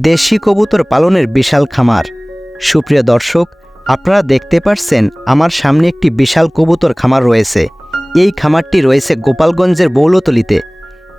দেশি কবুতর পালনের বিশাল খামার। সুপ্রিয় দর্শক, আপনারা দেখতে পাচ্ছেন আমার সামনে একটি বিশাল কবুতর খামার রয়েছে। এই খামারটি রয়েছে গোপালগঞ্জের বৌলতলিতে।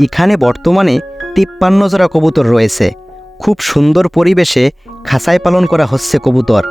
এখানে বর্তমানে তিপ্পান্ন জোড়া কবুতর রয়েছে। খুব সুন্দর পরিবেশে খাঁচায় পালন করা হচ্ছে কবুতর।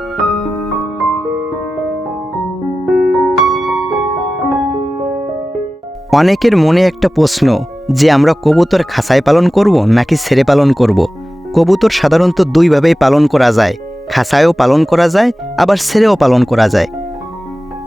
অনেকের মনে একটা প্রশ্ন, যে আমরা কবুতর খাঁচায় পালন করব নাকি ছেড়ে পালন করব। কবুতর সাধারণত দুইভাবেই পালন করা যায়, খাসায়ও পালন করা যায়, আবার ছেড়েও পালন করা যায়।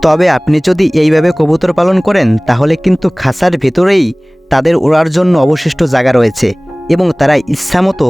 তবে আপনি যদি এইভাবে কবুতর পালন করেন, তাহলে কিন্তু খাসার ভেতরেই তাদের ওড়ার জন্য অবশিষ্ট জায়গা রয়েছে এবং তারা ইচ্ছামতো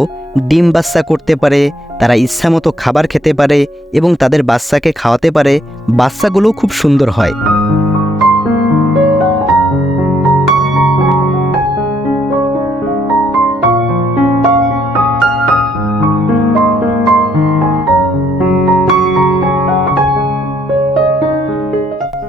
ডিম বাচ্চা করতে পারে, তারা ইচ্ছামতো খাবার খেতে পারে এবং তাদের বাচ্চাকে খাওয়াতে পারে। বাচ্চাগুলোও খুব সুন্দর হয়।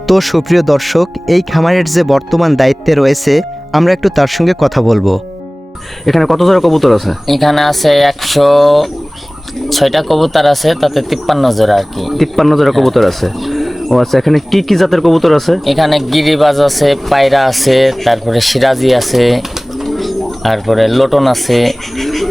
তো সুপ্রিয় দর্শক এই খামারের যে বর্তমান দায়িত্বে রয়েছে আমরা একটু তার সঙ্গে কথা বলব। এখানে কত জোড়া কবুতর আছে? এখানে আছে একশো ছয়টা কবুতর আছে তাতে তিপ্পান্ন জোড়া আর কি। তিপ্পান্ন জোড়া কবুতর আছে। ও আচ্ছা এখানে কি কি জাতের কবুতর আছে? এখানে গিরিবাজ আছে পায়রা আছে তারপরে সিরাজি আছে তারপরে লোটন আছে।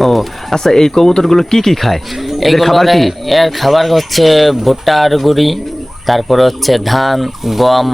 ও আচ্ছা এই কবুতরগুলো কি কি খায়? এদের খাবার কি? এর খাবার হচ্ছে ভুট্টা আর গুড়ি। তারপরে হচ্ছে ধান গম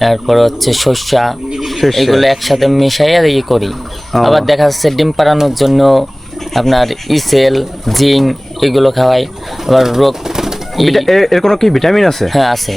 তারপরে হচ্ছে শস্যা। এগুলো একসাথে মিশাইয়া ইয়ে করি। আবার দেখা যাচ্ছে ডিম পাড়ানোর জন্য আপনার ইসেল জিং এগুলো খাওয়াই। আবার রোগ এর- কোনো কি ভিটামিন আছে? হ্যাঁ আছে।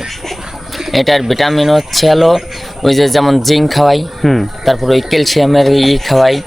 এটার ভিটামিন হচ্ছে হলো ওই যে যেমন জিঙ্ক খাওয়াই হুম। তারপর ওই ক্যালসিয়ামের ই খাওয়াই।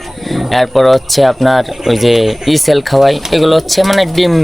এরপর হচ্ছে আপনার ওই যে ইসেল খাওয়াই। এগুলো হচ্ছে মানে ডিম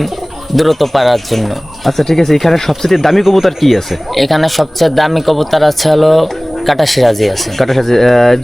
দ্রুত পারার জন্য। আচ্ছা ঠিক আছে এখানে সবচেয়ে দামি কবুতর কি আছে? এখানে সবচেয়ে দামি কবুতর আছে হলো কাটা সিরাজি আছে। কাটা সিরাজি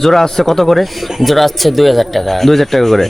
জোড়া আছে কত করে? জোড়া আসছে দুই হাজার টাকা। দুই হাজার টাকা করে।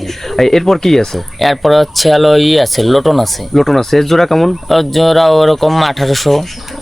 এরপর কি আছে? এরপর হচ্ছে হলো ই আছে লোটন আছে। লোটন আছে এর জোড়া কেমন? জোড়া ওরকম আঠারোশো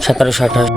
সতেরোশো আঠারোশো।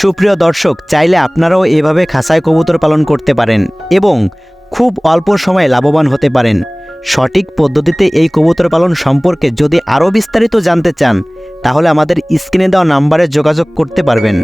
সুপ্রিয় দর্শক, চাইলে আপনারাও এভাবে খাসায় কবুতর পালন করতে পারেন এবং খুব অল্প সময়ে লাভবান হতে পারেন। সঠিক পদ্ধতিতে এই কবুতর পালন সম্পর্কে যদি আরও বিস্তারিত জানতে চান, তাহলে আমাদের স্ক্রিনে দেওয়া নাম্বারে যোগাযোগ করতে পারবেন।